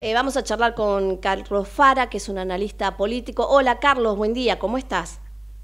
Eh, vamos a charlar con Carlos Fara, que es un analista político. Hola Carlos, buen día, ¿cómo estás?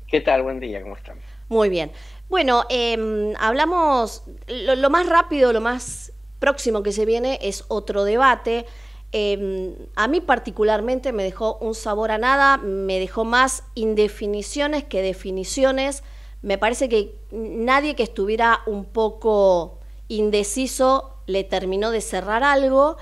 ¿Qué tal? Buen día, ¿cómo están? Muy bien. Bueno, em, hablamos, lo, más rápido, lo más próximo que se viene es otro debate. Em, a mí particularmente me dejó un sabor a nada, me dejó más indefiniciones que definiciones. Me parece que nadie que estuviera un poco indeciso le terminó de cerrar algo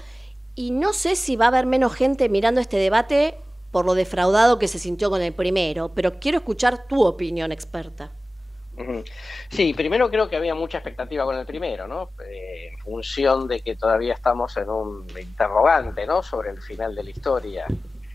y no sé si va a haber menos gente mirando este debate por lo defraudado que se sintió con el primero, pero quiero escuchar tu opinión experta. Sí, primero creo que había mucha expectativa con el primero, ¿no? Eh, en función de que todavía estamos en un interrogante, ¿no? Sobre el final de la historia,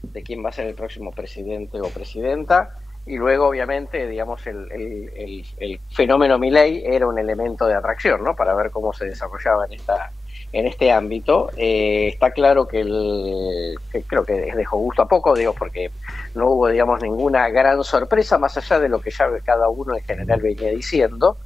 de quién va a ser el próximo presidente o presidenta. Y luego, obviamente, digamos, el, fenómeno Milley era un elemento de atracción, ¿no? Para ver cómo se desarrollaba en esta en este ámbito. Eh, está claro que, el, creo que dejó gusto a poco, digo, porque no hubo, digamos, ninguna gran sorpresa más allá de lo que ya cada uno en general venía diciendo.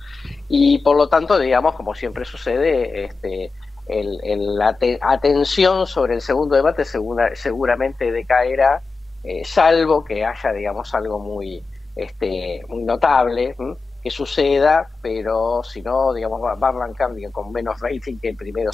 Y por lo tanto, digamos, como siempre sucede, este, el, la atención sobre el segundo debate seguramente decaerá, eh, salvo que haya, digamos, algo muy, este, muy notable que suceda, pero si no, digamos, va, a arrancar con menos rating que el primero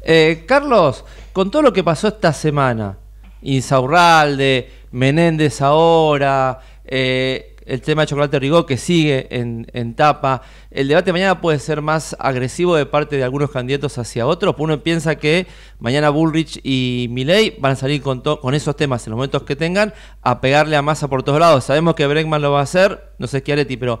eh, Carlos, con todo lo que pasó esta semana, Insaurralde, Menéndez ahora, eh, el tema de Chocolate Rigó que sigue en, tapa. El debate mañana puede ser más agresivo de parte de algunos candidatos hacia otros. Uno piensa que mañana Bullrich y Milley van a salir con, con esos temas en los momentos que tengan a pegarle a masa por todos lados. Sabemos que Bregman lo va a hacer, no sé qué Areti, pero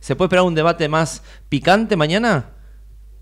¿se puede esperar un debate más picante mañana?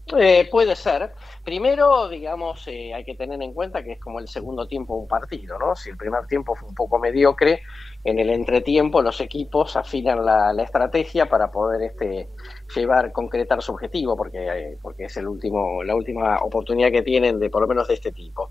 Eh, puede ser. Primero, digamos, eh, hay que tener en cuenta que es como el segundo tiempo de un partido, ¿no? Si el primer tiempo fue un poco mediocre, en el entretiempo los equipos afinan la, estrategia para poder este, llevar, concretar su objetivo, porque, eh, porque es el último, la última oportunidad que tienen de por lo menos de este tipo.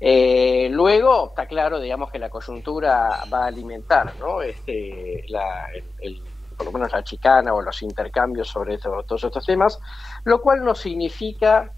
luego, está claro, digamos, que la coyuntura va a alimentar, ¿no? Este, la, el por lo menos la chicana o los intercambios sobre todos estos temas, lo cual no significa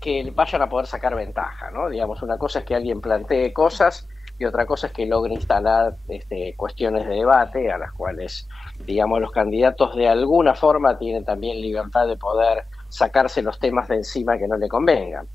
que vayan a poder sacar ventaja, ¿no? Digamos, una cosa es que alguien plantee cosas y otra cosa es que logre instalar este, cuestiones de debate a las cuales, digamos, los candidatos de alguna forma tienen también libertad de poder sacarse los temas de encima que no le convengan.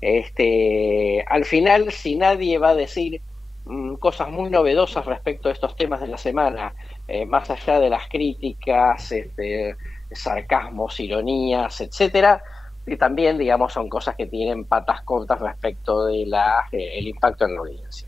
Este, al final, si nadie va a decir mm, cosas muy novedosas respecto a estos temas de la semana, eh, más allá de las críticas, este, sarcasmos, ironías, etcétera, y también, digamos, son cosas que tienen patas cortas respecto de la, eh, impacto en la audiencia.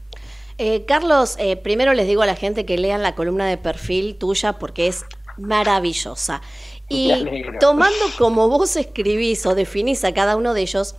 Eh, Carlos, primero les digo a la gente que lean la columna de perfil tuya porque es maravillosa. Y tomando como vos escribís o definís a cada uno de ellos,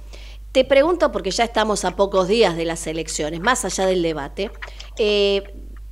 te pregunto, porque ya estamos a pocos días de las elecciones, más allá del debate,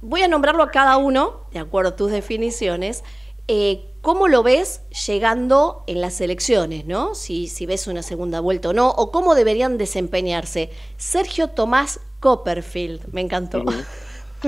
voy a nombrarlo a cada uno, de acuerdo a tus definiciones, eh, ¿cómo lo ves llegando en las elecciones, ¿no? Si, si ves una segunda vuelta o no, o cómo deberían desempeñarse. Sergio Tomás Copperfield, me encantó.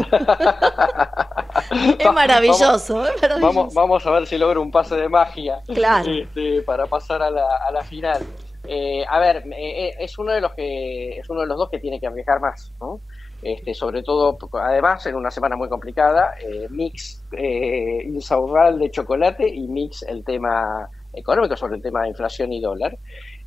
es, maravilloso, vamos, Vamos, a ver si logro un pase de magia claro. Este, para pasar a la, a la final. Eh, a ver, eh, es uno de los que es uno de los dos que tiene que arriesgar más, ¿no? Este, sobre todo, además, en una semana muy complicada, eh, mix eh, de chocolate y mix el tema económico sobre el tema de inflación y dólar.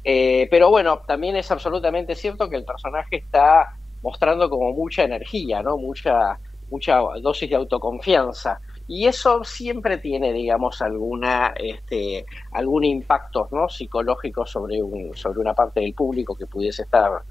Eh, pero bueno, también es absolutamente cierto que el personaje está mostrando como mucha energía, ¿no? Mucha, mucha dosis de autoconfianza y eso siempre tiene, digamos, alguna, este, algún impacto ¿no? psicológico sobre, un, sobre una parte del público que pudiese estar,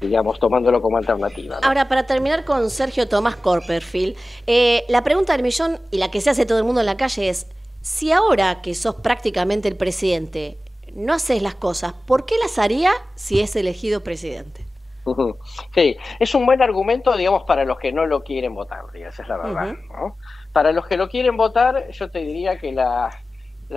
digamos, tomándolo como alternativa. Ahora, para terminar con Sergio Tomás Corperfield, eh, la pregunta del millón y la que se hace todo el mundo en la calle es, si ahora que sos prácticamente el presidente, no haces las cosas, ¿por qué las haría si es elegido presidente? Sí, es un buen argumento, digamos, para los que no lo quieren votar, esa es la verdad. ¿no? Para los que lo quieren votar, yo te diría que la,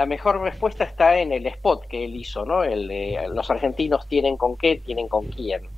mejor respuesta está en el spot que él hizo, ¿no? El los argentinos tienen con qué, tienen con quién.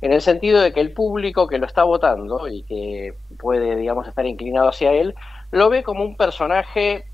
En el sentido de que el público que lo está votando y que puede, digamos, estar inclinado hacia él, lo ve como un personaje,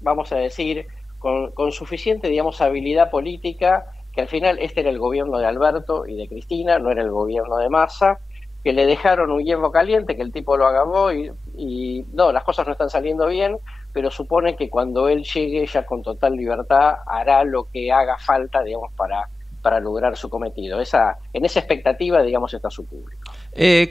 vamos a decir, con, con suficiente, digamos, habilidad política, que al final este era el gobierno de Alberto y de Cristina, no era el gobierno de Massa, que le dejaron un hierro caliente, que el tipo lo agarró y, y no, las cosas no están saliendo bien, pero supone que cuando él llegue ya con total libertad hará lo que haga falta, digamos, para para lograr su cometido. Esa, en esa expectativa, digamos, está su público. Eh,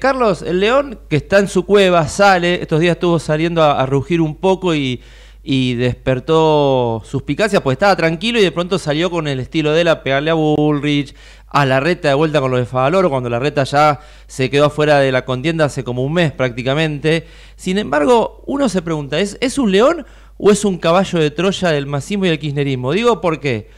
Carlos, el león que está en su cueva sale, estos días estuvo saliendo a, rugir un poco y, y despertó suspicacia, pues estaba tranquilo y de pronto salió con el estilo de él a pegarle a Bullrich, a la reta de vuelta con lo de Favaloro, cuando la reta ya se quedó fuera de la contienda hace como un mes prácticamente. Sin embargo, uno se pregunta, ¿es, ¿es un león o es un caballo de Troya del masismo y el kirchnerismo? Digo, ¿por qué?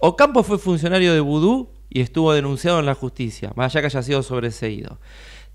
Ocampo fue funcionario de Vudú y estuvo denunciado en la justicia, más allá que haya sido sobreseído.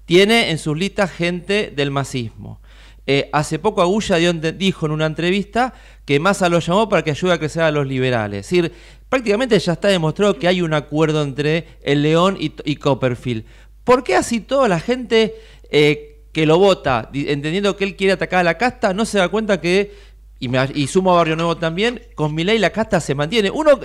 Tiene en sus listas gente del masismo. Eh, hace poco Agulla dijo en una entrevista que Massa lo llamó para que ayude a crecer a los liberales. Es decir, prácticamente ya está demostrado que hay un acuerdo entre el León y, Copperfield. ¿Por qué así toda la gente eh, que lo vota, entendiendo que él quiere atacar a la casta, no se da cuenta que y, sumo a Barrio Nuevo también, con mi ley la casta se mantiene. Uno,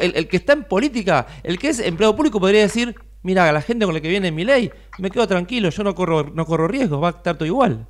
el, que está en política, el que es empleado público, podría decir, mira, la gente con la que viene mi ley, me quedo tranquilo, yo no corro, no corro riesgos, va a estar todo igual.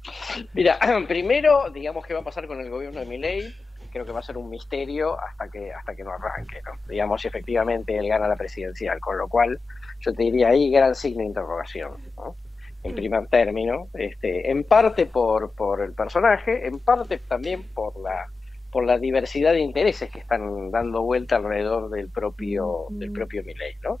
Mira, primero, digamos, qué va a pasar con el gobierno de mi ley, creo que va a ser un misterio hasta que hasta que no arranque, ¿no? Digamos, si efectivamente él gana la presidencial, con lo cual yo te diría ahí gran signo de interrogación, ¿no? en primer término, este, en parte por, por el personaje, en parte también por la por la diversidad de intereses que están dando vuelta alrededor del propio del propio Milley, ¿no?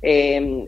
Em,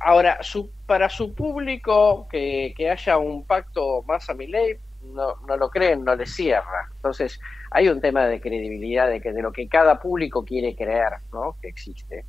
ahora, su, para su público que, haya un pacto más a Milley, no, no lo creen, no le cierra. Entonces, hay un tema de credibilidad de que de lo que cada público quiere creer, ¿no? Que existe.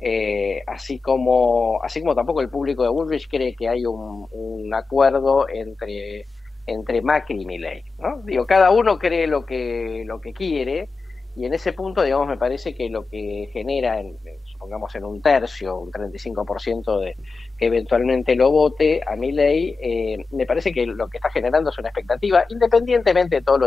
Eh, así como así como tampoco el público de Bullrich cree que hay un, acuerdo entre entre Macri y Milley, ¿no? Digo, cada uno cree lo que lo que quiere y en ese punto, digamos, me parece que lo que genera, en, supongamos en un tercio, un 35% de que eventualmente lo vote a Milley, eh, me parece que lo que está generando es una expectativa, independientemente de todo lo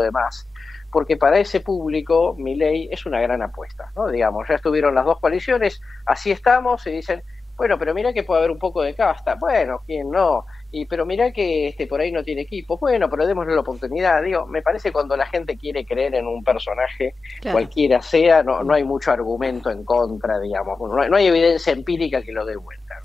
demás, porque para ese público mi ley es una gran apuesta, ¿no? Digamos, ya estuvieron las dos coaliciones, así estamos, y dicen, bueno, pero mira que puede haber un poco de casta, bueno, ¿quién no? Y pero mira que este por ahí no tiene equipo, bueno, pero démosle la oportunidad, digo, me parece cuando la gente quiere creer en un personaje, cualquiera sea, no, no hay mucho argumento en contra, digamos, no hay, no hay evidencia empírica que lo dé vuelta.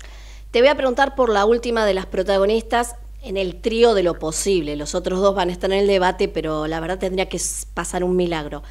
Te voy a preguntar por la última de las protagonistas, en el trío de lo posible. Los otros dos van a estar en el debate, pero la verdad tendría que pasar un milagro.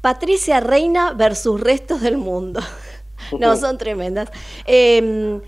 Patricia Reina versus restos del mundo. no, son tremendas. Em,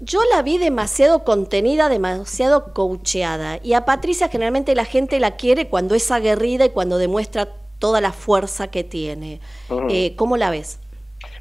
yo la vi demasiado contenida, demasiado coacheada. Y a Patricia generalmente la gente la quiere cuando es aguerrida y cuando demuestra toda la fuerza que tiene. Eh, ¿Cómo la ves?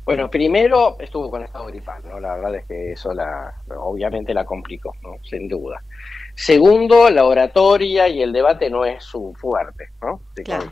Bueno, primero estuvo con estado gripal, ¿no? La verdad es que eso la, obviamente la complicó, ¿no? Sin duda. Segundo, la oratoria y el debate no es su fuerte, ¿no?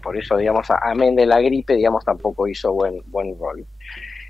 Por eso, digamos, amén de la gripe, digamos, tampoco hizo buen, buen rol.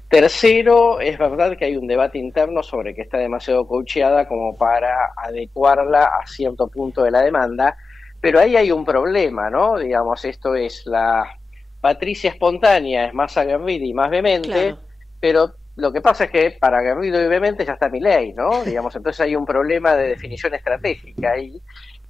Tercero, es verdad que hay un debate interno sobre que está demasiado coacheada como para adecuarla a cierto punto de la demanda, pero ahí hay un problema, ¿no? Digamos, esto es la Patricia espontánea, es más aguerrida y más vehemente, pero lo que pasa es que para Garrido y obviamente ya está mi ley, ¿no? Digamos, entonces hay un problema de definición estratégica ahí,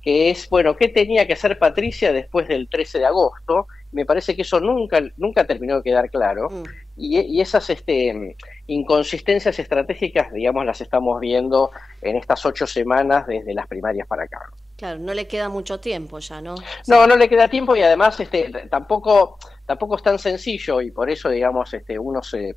que es, bueno, ¿qué tenía que hacer Patricia después del 13 de agosto? Me parece que eso nunca, nunca terminó de quedar claro. Mm. Y, esas este, inconsistencias estratégicas, digamos, las estamos viendo en estas ocho semanas desde las primarias para acá. Claro, no le queda mucho tiempo ya, ¿no? No, no le queda tiempo y además este, tampoco, tampoco es tan sencillo y por eso, digamos, este, uno se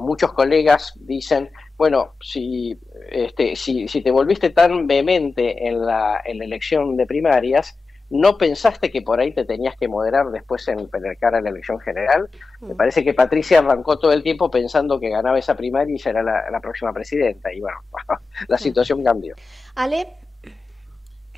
muchos colegas dicen, bueno, si, este, si, si te volviste tan vehemente en la, en la elección de primarias, ¿no pensaste que por ahí te tenías que moderar después en el cara a la elección general? Me mm. parece que Patricia arrancó todo el tiempo pensando que ganaba esa primaria y será la, la próxima presidenta. Y bueno, la situación cambió. Ale.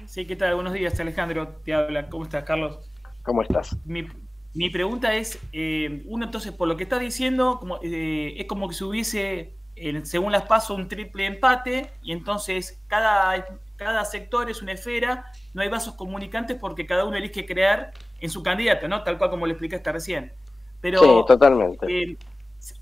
Sí, ¿qué tal? Buenos días, Alejandro. Te habla. ¿Cómo estás, Carlos? ¿Cómo estás? Mi, mi pregunta es, eh, uno entonces, por lo que está diciendo, como, eh, es como que se hubiese, según las pasos, un triple empate y entonces cada, cada sector es una esfera, no hay vasos comunicantes porque cada uno elige crear en su candidato, ¿no? Tal cual como le explicaste recién. Pero, sí, totalmente. Eh,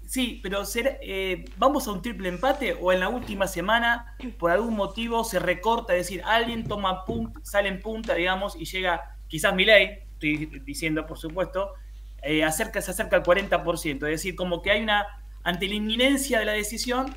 Sí, pero eh, ¿vamos a un triple empate o en la última semana por algún motivo se recorta? Es decir, alguien toma punta, sale en punta, digamos, y llega, quizás Milei, estoy diciendo por supuesto, eh, acerca, se acerca al 40%. Es decir, como que hay una, ante la inminencia de la decisión,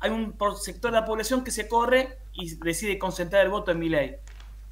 hay un sector de la población que se corre y decide concentrar el voto en Milei.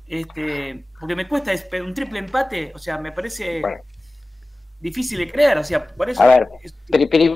Este, porque me cuesta un triple empate, o sea, me parece difícil de creer, o sea, por eso... A ver,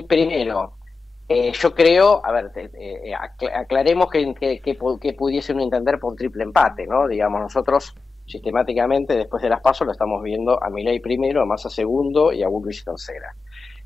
primero, eh, yo creo, a ver, eh, aclaremos que, que, pudiese uno entender por un triple empate, ¿no? Digamos, nosotros sistemáticamente después de las pasos lo estamos viendo a Milei primero, a Massa segundo y a Bullrich tercera.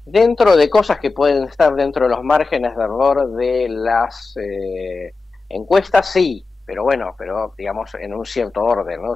Dentro de cosas que pueden estar dentro de los márgenes de error de las eh, encuestas, sí, pero bueno, pero digamos en un cierto orden, ¿no?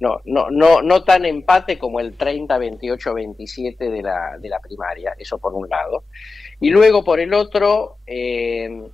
no, no, no, no tan empate como el 30, 28, 27 de la, de la primaria, eso por un lado. Y luego por el otro, eh,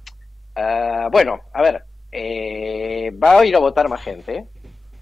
ah, bueno, a ver, eh, va a ir a votar más gente.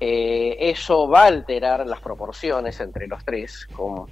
Eh, eso va a alterar las proporciones entre los tres. Como,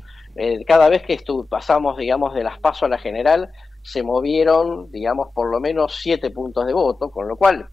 cada vez que pasamos, digamos, de las pasos a la general, se movieron, digamos, por lo menos siete puntos de voto, con lo cual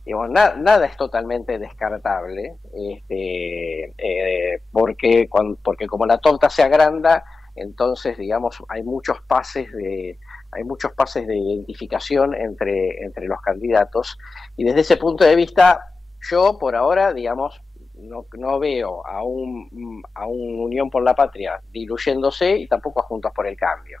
nada es totalmente descartable, este, eh, porque, porque como la torta se agranda, entonces, digamos, hay muchos pases de hay muchos pases de identificación entre, entre los candidatos. Y desde ese punto de vista yo por ahora digamos no, veo a un, a un Unión por la Patria diluyéndose y tampoco a Juntos por el Cambio.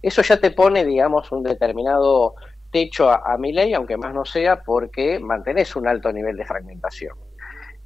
Eso ya te pone, digamos, un determinado techo a, mi ley, aunque más no sea porque mantenés un alto nivel de fragmentación.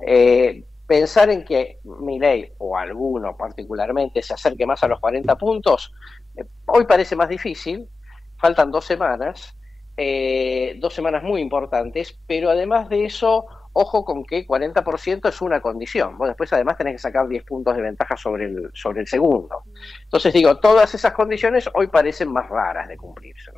Eh, pensar en que mi ley, o alguno particularmente, se acerque más a los 40 puntos, eh, hoy parece más difícil, faltan dos semanas, eh, dos semanas muy importantes, pero además de eso, ojo con que 40% es una condición. Vos después además tenés que sacar 10 puntos de ventaja sobre el, sobre el segundo. Entonces digo, todas esas condiciones hoy parecen más raras de cumplirse.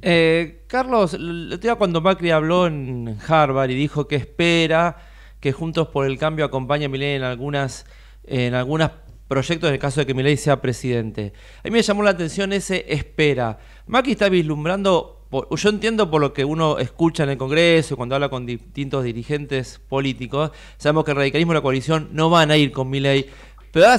Eh, Carlos, el día cuando Macri habló en Harvard y dijo que espera que Juntos por el Cambio acompañe a Milei en algunas en algunos proyectos en el caso de que Milei sea presidente. A mí me llamó la atención ese espera. Macri está vislumbrando, yo entiendo por lo que uno escucha en el Congreso, cuando habla con distintos dirigentes políticos, sabemos que el radicalismo y la coalición no van a ir con Milei, pero da la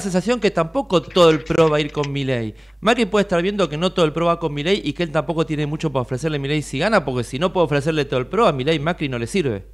sensación que tampoco todo el PRO va a ir con Milei. Macri puede estar viendo que no todo el PRO va con Milei y que él tampoco tiene mucho para ofrecerle a Milei si gana, porque si no puede ofrecerle todo el PRO, a Milei Macri no le sirve.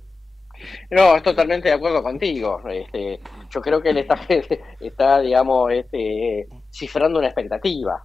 No, estoy totalmente de acuerdo contigo. Este, yo creo que él está, está digamos, este, cifrando una expectativa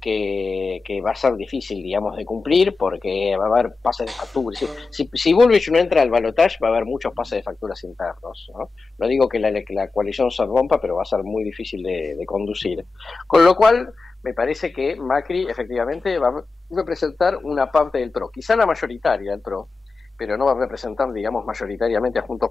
que, que, va a ser difícil, digamos, de cumplir porque va a haber pases de facturas. Si, si, Bullrich no entra al balotaje, va a haber muchos pases de facturas internos. No, digo que la, la, coalición se rompa, pero va a ser muy difícil de, conducir. Con lo cual, me parece que Macri efectivamente va a representar una parte del PRO, quizá la mayoritaria del PRO, pero no va a representar, digamos, mayoritariamente a Juntos,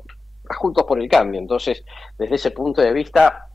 a Juntos por el Cambio. Entonces, desde ese punto de vista,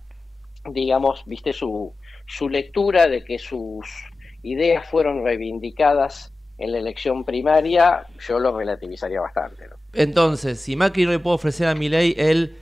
digamos, viste su su lectura de que sus ideas fueron reivindicadas en la elección primaria, yo lo relativizaría bastante. Entonces, si Macri no le puede ofrecer a Milei el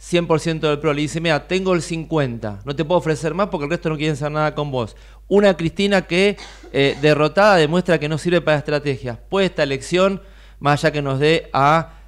100% del PRO, le dice, mira, tengo el 50, no te puedo ofrecer más porque el resto no quieren hacer nada con vos. Una Cristina que eh, derrotada demuestra que no sirve para estrategias. Puede esta elección, más allá que nos dé a,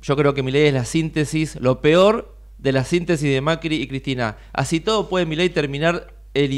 yo creo que Milei es la síntesis, lo peor de la síntesis de Macri y Cristina. Así todo puede Milei terminar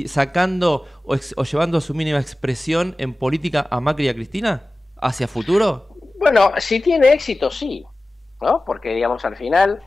sacando o, llevando su mínima expresión en política a Macri y a Cristina hacia futuro? Bueno, si tiene éxito, sí, ¿no? Porque, digamos, al final,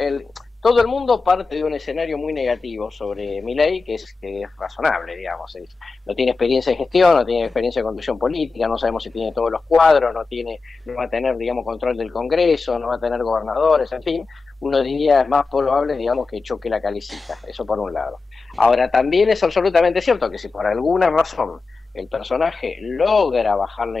todo el mundo parte de un escenario muy negativo sobre Milei, que es, que es razonable, digamos. no tiene experiencia de gestión, no tiene experiencia de conducción política, no sabemos si tiene todos los cuadros, no, tiene, no va a tener, digamos, control del Congreso, no va a tener gobernadores, en fin. Uno diría es más probable, digamos, que choque la calicita, eso por un lado. Ahora, también es absolutamente cierto que si por alguna razón el personaje logra bajar la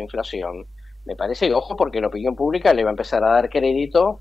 inflación, me parece, ojo, porque la opinión pública le va a empezar a dar crédito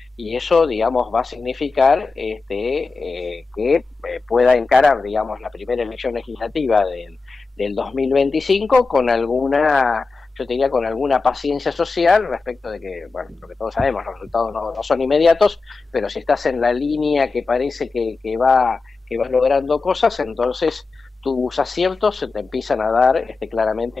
y eso, digamos, va a significar este, eh, que eh, pueda encarar, digamos, la primera elección legislativa del, del 2025 con alguna yo diría con alguna paciencia social respecto de que, bueno, lo que todos sabemos, los resultados no, son inmediatos, pero si estás en la línea que parece que, que va que vas logrando cosas, entonces tus aciertos se te empiezan a dar este, claramente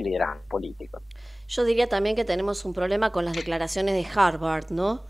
liderazgo político. Yo diría también que tenemos un problema con las declaraciones de Harvard, ¿no?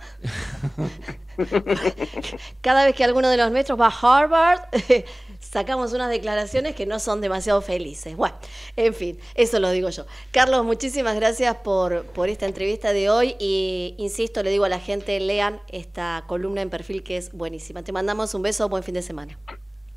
Cada vez que alguno de los nuestros va a Harvard, sacamos unas declaraciones que no son demasiado felices. Bueno, en fin, eso lo digo yo. Carlos, muchísimas gracias por, por esta entrevista de hoy y insisto, le digo a la gente, lean esta columna en perfil que es buenísima. Te mandamos un beso, buen fin de semana.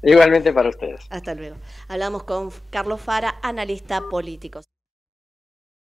Igualmente para ustedes. Hasta luego. Hablamos con Carlos Fara, analista político.